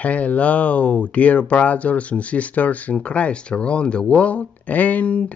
Hello, dear brothers and sisters in Christ around the world and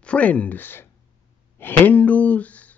friends, Hindus,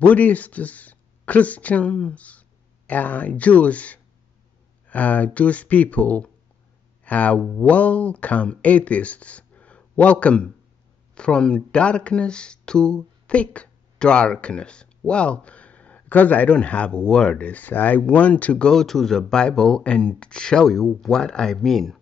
Buddhists, Christians, uh, Jews, uh, Jewish people, uh, welcome atheists, welcome from darkness to thick darkness. Well, because I don't have words, I want to go to the Bible and show you what I mean.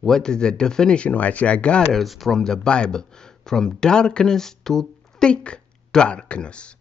What is the definition which I got is from the Bible. From darkness to thick darkness.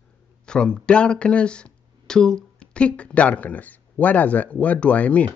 From darkness to thick darkness. What does that, what do I mean?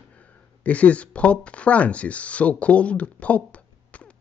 This is Pope Francis, so-called Pope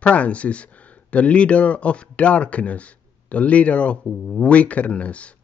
Francis, the leader of darkness, the leader of wickedness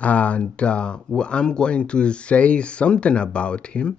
and uh, I'm going to say something about him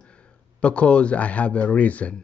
because I have a reason.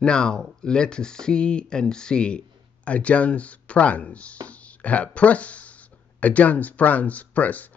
Now, let's see and see Agence France uh, Press, Agence France Presse.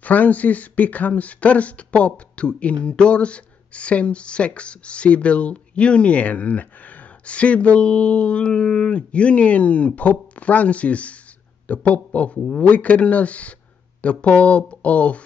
Francis becomes first pope to endorse same-sex civil union. Civil union, Pope Francis, the Pope of wickedness, the Pope of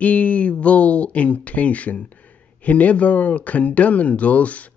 evil intention. He never condemned those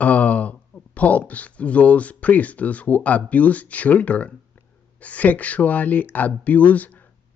uh, popes, those priests who abuse children, sexually abuse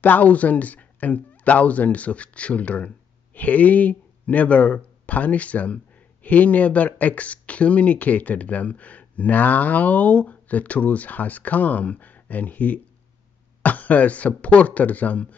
thousands and thousands of children. He never punished them. He never excommunicated them. Now the truth has come and he supported them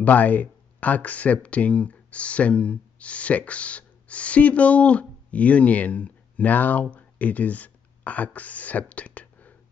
by accepting same sex civil union. Now it is accepted.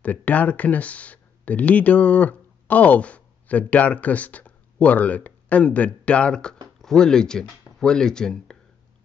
The darkness, the leader of the darkest world and the dark religion, religion,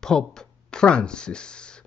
Pope Francis.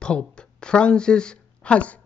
Pope Francis has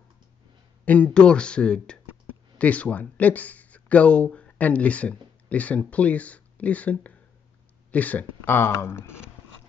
endorsed this one. Let's go and listen. Listen, please. Listen. Listen. Um,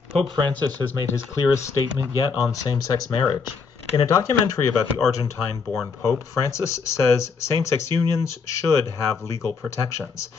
Pope Francis has made his clearest statement yet on same sex marriage. In a documentary about the Argentine born Pope, Francis says same sex unions should have legal protections.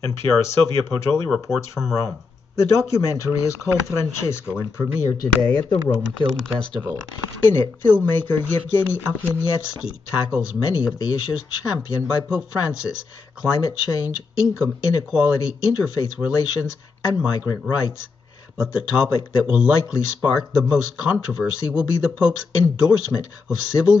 NPR's Sylvia Poggioli reports from Rome. The documentary is called Francesco and premiered today at the Rome Film Festival. In it, filmmaker Yevgeny Afineevsky tackles many of the issues championed by Pope Francis climate change, income inequality, interfaith relations, and migrant rights. But the topic that will likely spark the most controversy will be the Pope's endorsement of civil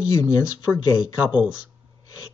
unions for gay couples.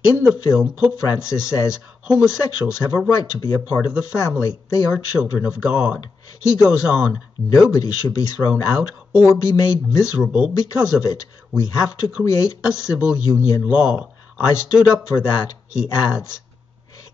In the film, Pope Francis says homosexuals have a right to be a part of the family. They are children of God. He goes on, nobody should be thrown out or be made miserable because of it. We have to create a civil union law. I stood up for that, he adds.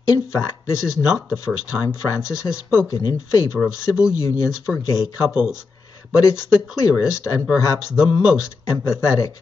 In fact, this is not the first time Francis has spoken in favor of civil unions for gay couples, but it's the clearest and perhaps the most empathetic.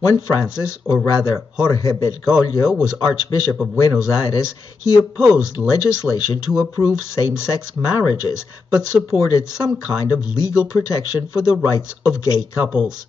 When Francis, or rather Jorge Bergoglio, was Archbishop of Buenos Aires, he opposed legislation to approve same sex marriages, but supported some kind of legal protection for the rights of gay couples.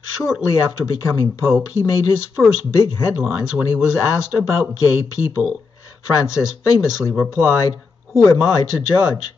Shortly after becoming Pope, he made his first big headlines when he was asked about gay people. Francis famously replied, Who am I to judge?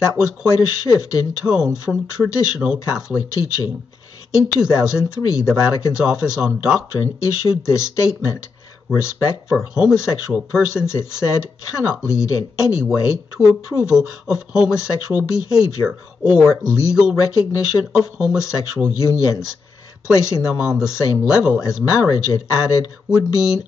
That was quite a shift in tone from traditional Catholic teaching. In 2003, the Vatican's Office on Doctrine issued this statement. Respect for homosexual persons, it said, cannot lead in any way to approval of homosexual behavior or legal recognition of homosexual unions. Placing them on the same level as marriage, it added, would mean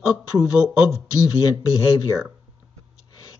approval of deviant behavior.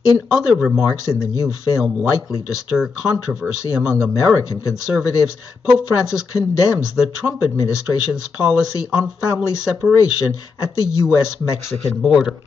In other remarks in the new film likely to stir controversy among American conservatives, Pope Francis condemns the Trump administration's policy on family separation at the U.S. Mexican border.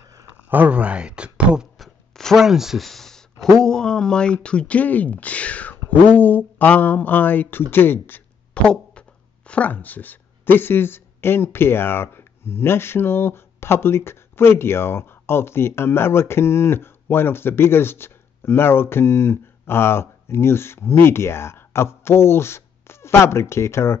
all right, Pope Francis, who am I to judge? Who am I to judge? Pope Francis. This is NPR, National Public Radio of the American, one of the biggest American uh, news media, a false fabricator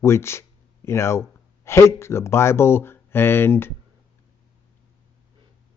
which, you know, hate the Bible and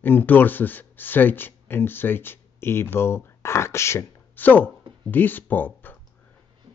endorses such and such evil action. So, this Pope,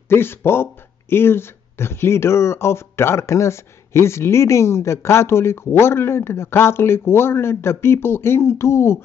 this Pope is the leader of darkness. He's leading the Catholic world, the Catholic world, the people into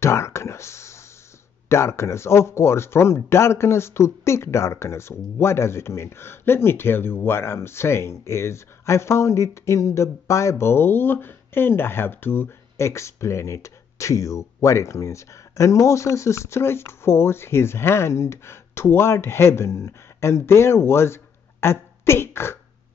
darkness. Darkness, of course, from darkness to thick darkness. What does it mean? Let me tell you what I'm saying is I found it in the Bible and I have to explain it to you what it means. And Moses stretched forth his hand toward heaven, and there was a thick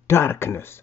darkness.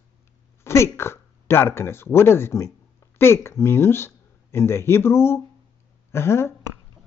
Thick darkness. What does it mean? Thick means in the Hebrew, uh-huh,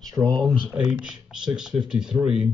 Strong's H six fifty three.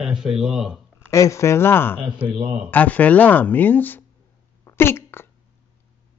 Aphelah. Ephelah. Aphelah. Aphelah means thick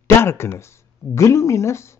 darkness, gloominess,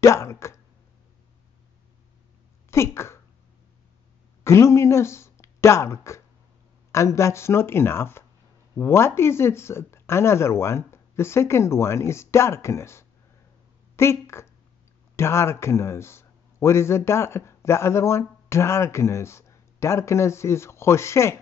dark, thick, gloominess, dark. And that's not enough. What is its another one? The second one is darkness. Thick darkness. What is the dark? The other one? Darkness. Darkness is Hosheh.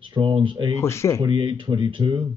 Strong's H Hosheh. twenty eight twenty two.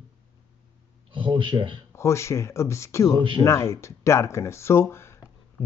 Hoshech. Hosheh, obscure, night, darkness. So,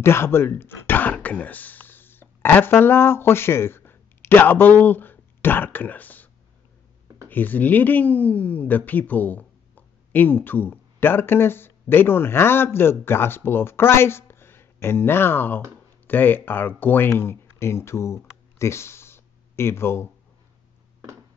double darkness. Afala Hosheh, double darkness. He's leading the people into darkness. They don't have the gospel of Christ, and now they are going into this evil,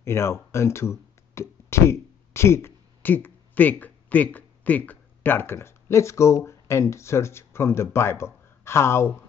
you know, into th- thick, thick, thick, thick, thick, thick darkness. Let's go and search from the Bible. How,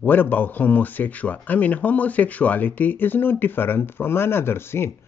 what about homosexual? I mean, homosexuality is no different from another sin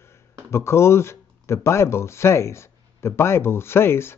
because the Bible says, the Bible says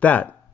that,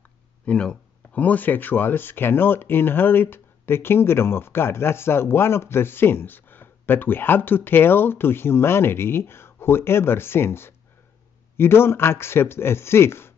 you know, homosexuals cannot inherit the kingdom of God. That's one of the sins. But we have to tell to humanity, whoever sins, you don't accept a thief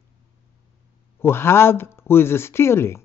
who have who is stealing.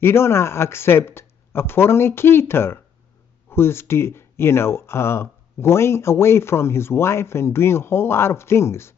You don't accept a fornicator who is, you know, uh, going away from his wife and doing a whole lot of things.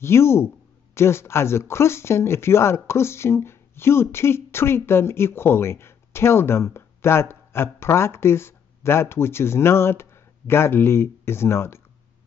You, just as a Christian, if you are a Christian, you treat them equally. Tell them that a practice that which is not godly is not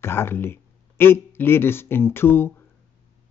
godly. It leads into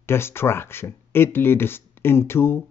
destruction. It leads into,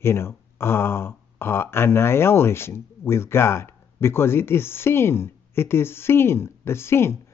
you know, uh, uh, annihilation with God because it is sin. It is sin, the sin.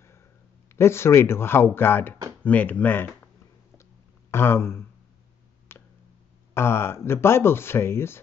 Let's read how God made man. Um, uh, the Bible says,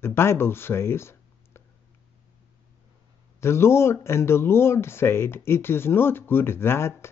the Bible says, the Lord and the Lord said, It is not good that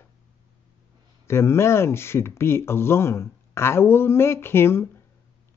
the man should be alone. I will make him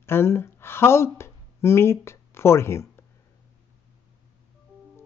an help meet for him.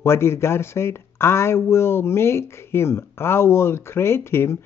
What did God say? I will make him, I will create him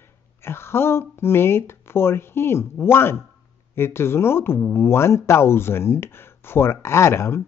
a helpmate for him. One. It is not 1,000 for Adam,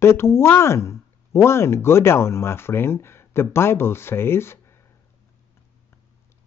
but one. One. Go down, my friend. The Bible says,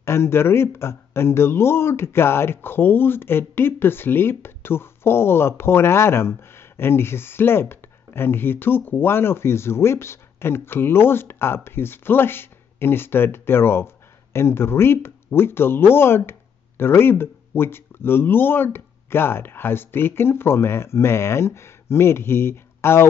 and the, rib, uh, and the Lord God caused a deep sleep to fall upon Adam, and he slept, and he took one of his ribs and closed up his flesh instead thereof. And the rib which the Lord, the rib which the Lord God has taken from a man, made he a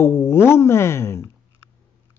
woman.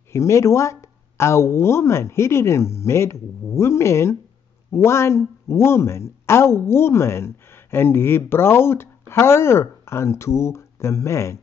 He made what? A woman. He didn't made women. One woman, a woman, and he brought her unto the man.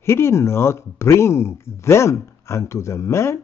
He did not bring them unto the man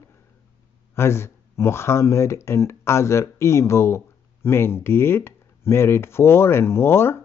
as Muhammad and other evil men did, married four and more.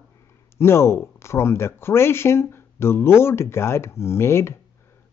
No, from the creation, the Lord God made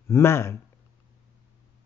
man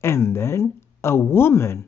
and then a woman,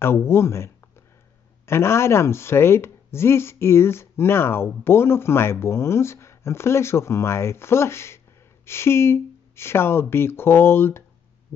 a woman. And Adam said, This is now bone of my bones and flesh of my flesh. She shall be called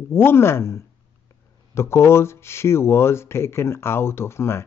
woman because she was taken out of man.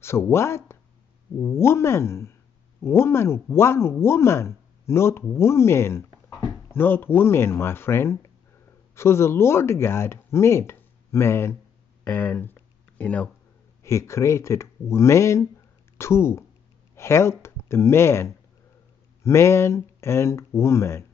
So what? Woman. Woman, one woman, not women. Not women, my friend. So the Lord God made man and, you know, he created women to help the man, man and woman.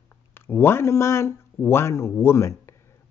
One man, one woman.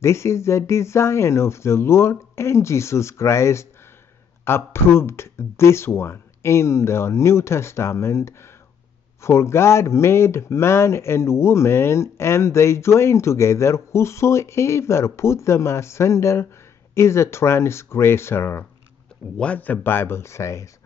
This is the design of the Lord, and Jesus Christ approved this one in the New Testament. For God made man and woman, and they joined together. Whosoever put them asunder is a transgressor. What the Bible says.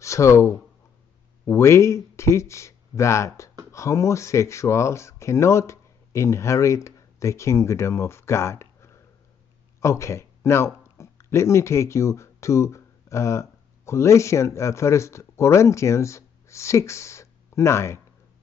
So we teach that homosexuals cannot inherit the kingdom of God. Okay, now let me take you to uh, Colossians, uh, First Corinthians 6 9.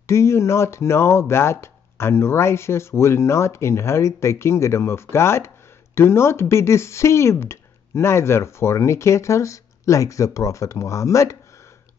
Do you not know that unrighteous will not inherit the kingdom of God? Do not be deceived, neither fornicators, like the Prophet Muhammad,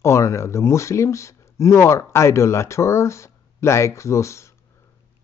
or the Muslims, nor idolaters, like those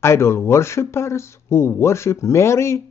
idol worshippers who worship Mary,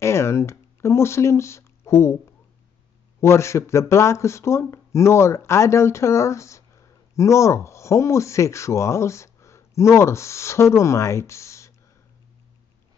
and the Muslims who worship the black stone, nor adulterers, nor homosexuals, nor sodomites,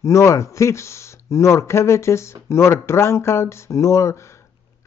nor thieves, nor covetous, nor drunkards, nor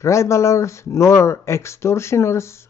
revelers, nor extortioners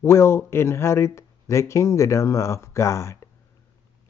will inherit the kingdom of God.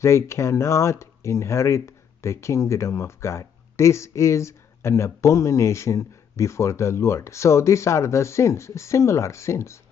They cannot inherit the kingdom of God. This is an abomination before the Lord. So these are the sins, similar sins.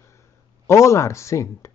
All are sinned,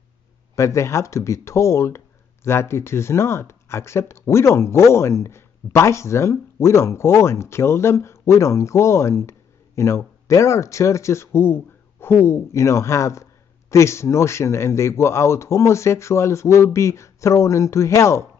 but they have to be told that it is not. Except we don't go and bash them, we don't go and kill them, we don't go and you know there are churches who who you know have this notion and they go out homosexuals will be thrown into hell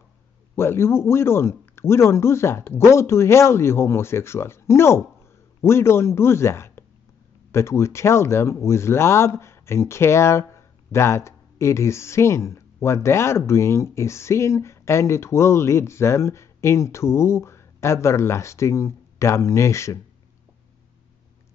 well we don't we don't do that. Go to hell you homosexuals. No we don't do that. But we tell them with love and care that it is sin. What they are doing is sin and it will lead them into everlasting damnation.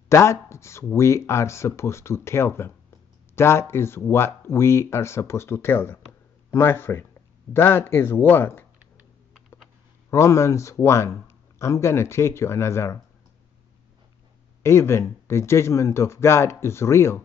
That's we are supposed to tell them. That is what we are supposed to tell them. My friend that is what romans 1 i'm going to take you another. Even the judgment of god is real.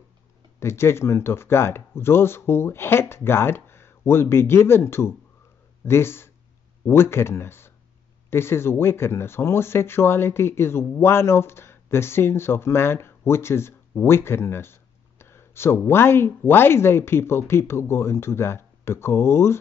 The judgment of god those who hate god will be given to this wickedness. This is wickedness. Homosexuality is one of the sins of man which is wickedness. So why why they people people go into that? Because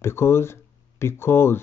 because because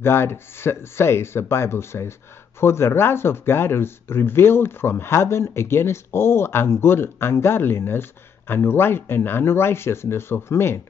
god says the bible says for the wrath of god is revealed from heaven against all ungodliness and right and unrighteousness of men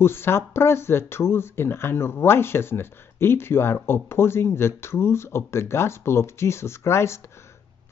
who suppress the truth in unrighteousness. If you are opposing the truth of the gospel of jesus christ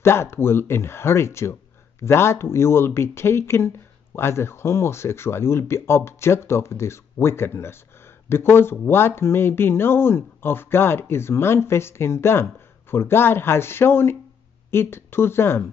that will inherit you. That you will be taken as a homosexual. You will be object of this wickedness because what may be known of god is manifest in them for god has shown it to them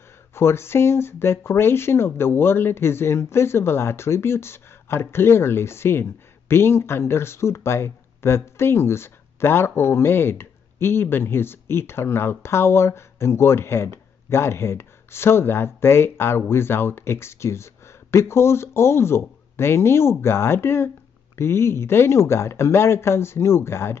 for since the creation of the world his invisible attributes are clearly seen being understood by the things that are made even his eternal power and godhead godhead so that they are without excuse. Because although they knew God, they knew God, Americans knew God,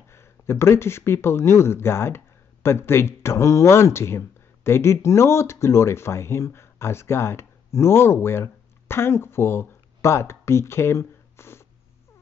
the British people knew God, but they don't want Him. They did not glorify Him as God, nor were thankful, but became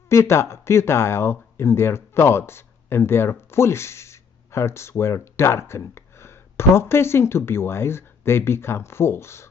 futile in their thoughts, and their foolish hearts were darkened. Professing to be wise, they become fools.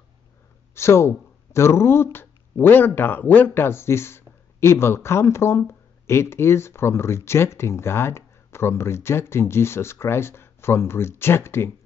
So The root, where, do, where does this evil come from? It is from rejecting God, from rejecting Jesus Christ, from rejecting.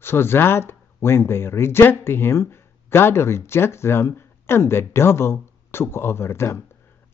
So that when they reject Him, God rejects them and the devil took over them.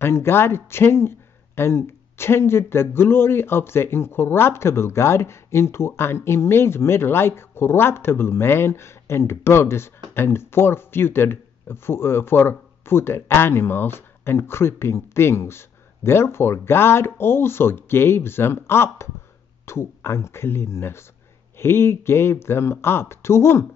And God changed and changed the glory of the incorruptible God into an image made like corruptible man and birds and four-footed uh, four-footed animals and creeping things. Therefore God also gave them up to uncleanness. He gave them up to whom?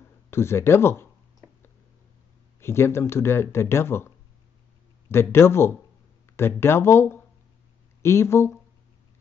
To the devil. He gave them to the, the devil. The devil. The devil, evil,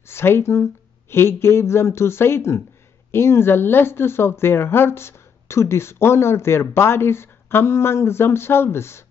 Satan, he gave them to Satan in the lusts of their hearts to dishonor their bodies among themselves.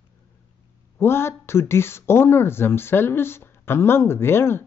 What? To dishonor themselves among their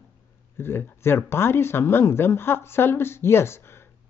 their bodies among themselves? Yes,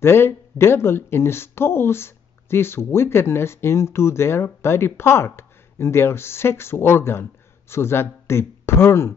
the devil installs this wickedness into their body part, in their sex organ, so that they burn,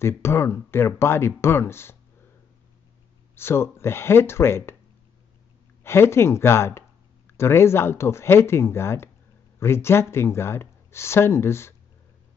they burn, their body burns. So the hatred, hating God, the result of hating God, rejecting God, sends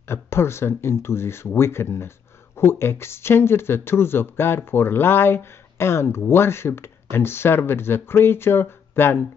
a person into this wickedness who exchanged the truth of God for a lie and worshipped and served the creature than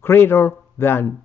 creator than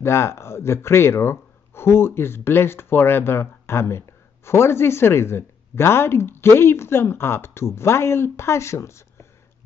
the, the creator who is blessed forever. Amen. For this reason, God gave them up to vile passions,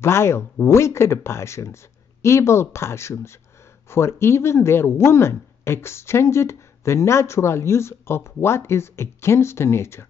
vile, wicked passions, evil passions, for even their women exchanged the natural use of what is against nature.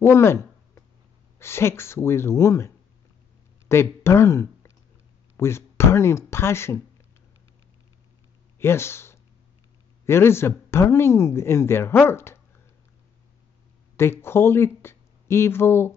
Woman, sex with woman, they burn with burning passion. Yes, there is a burning in their heart. They call it evil,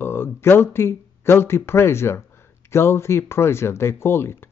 uh, guilty, guilty pleasure, guilty pleasure. They call it.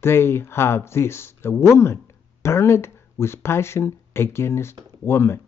They have this. The woman burned with passion against woman.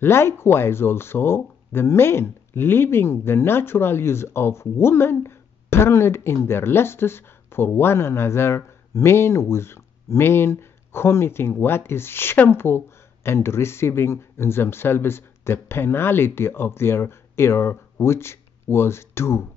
Likewise, also the men leaving the natural use of woman burned in their lusts for one another, men with men committing what is shameful and receiving in themselves the penalty of their error which was due.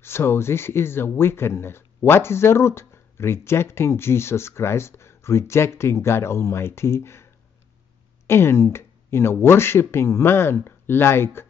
So this is the wickedness. What is the root? Rejecting Jesus Christ, rejecting God Almighty, and you know worshiping man like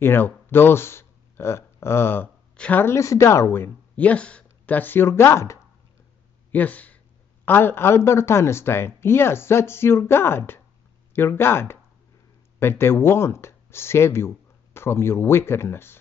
you know those uh, uh, Charles Darwin. Yes, that's your God. Yes, Al- Albert Einstein. Yes, that's your God your God, but they won't save you from your wickedness.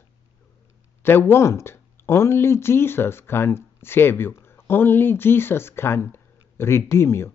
They won't. Only Jesus can save you. Only Jesus can redeem you.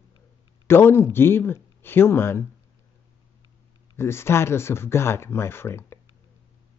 Don't give human the status of God, my friend.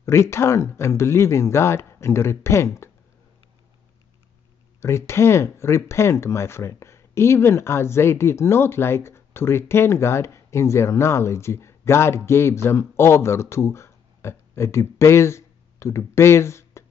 Return and believe in God and repent. Return, repent, my friend, even as they did not like to retain God in their knowledge, God gave them over to a, a debased, to debased,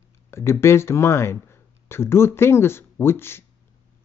debased mind to do things which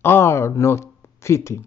are not fitting,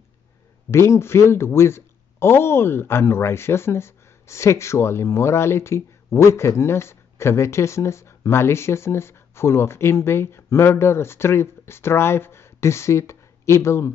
being filled with all unrighteousness, sexual immorality, wickedness, covetousness, maliciousness, full of envy, murder, strife, deceit, evil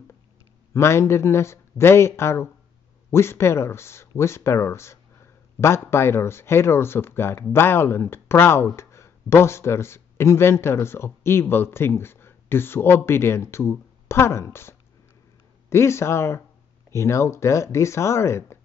mindedness. They are whisperers, whisperers, backbiters, haters of God, violent, proud, boasters, inventors of evil things, disobedient to parents. These are, you know, the, these are it.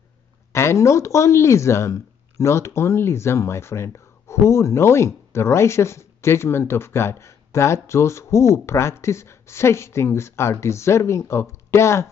And not only them, not only them, my friend, who knowing the righteous judgment of God, that those who practice such things are deserving of death,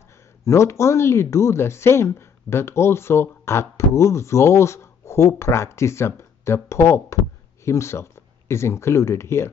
not only do the same, but also approve those who practice them. The Pope himself is included here.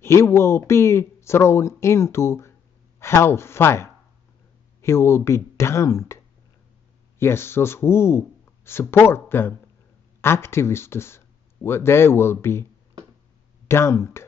He will be thrown into hell fire. He will be damned Yes, those who support them, activists, they will be damned.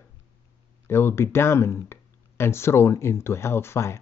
They will be damned and thrown into hellfire.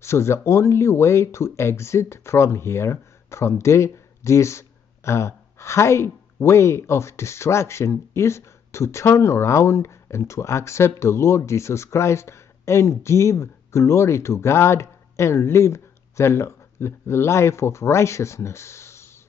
So the only way to exit from here, from the, this uh, high way of distraction, is to turn around and to accept the Lord Jesus Christ and give glory to God and live the, the life of righteousness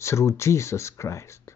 through Jesus Christ.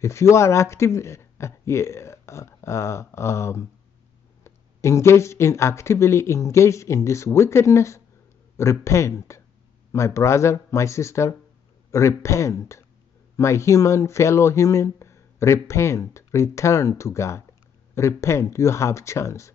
If you are active, uh, uh, um, engaged in actively engaged in this wickedness, repent. My brother, my sister, repent. My human fellow human, repent. Return to God. Repent. You have chance.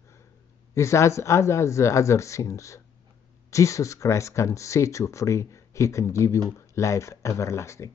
It's as, as, as other sins. Jesus Christ can set you free. He can give you life everlasting.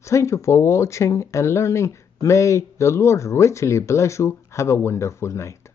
Thank you for watching and learning. May the Lord richly bless you. Have a wonderful night.